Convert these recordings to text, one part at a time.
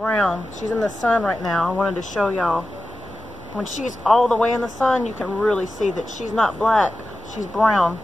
brown. She's in the sun right now. I wanted to show y'all. When she's all the way in the sun, you can really see that she's not black. She's brown.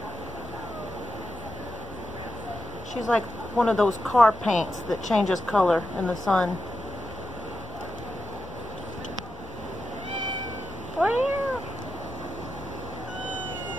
She's like one of those car paints that changes color in the sun.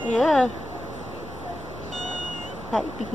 Yeah. Happy.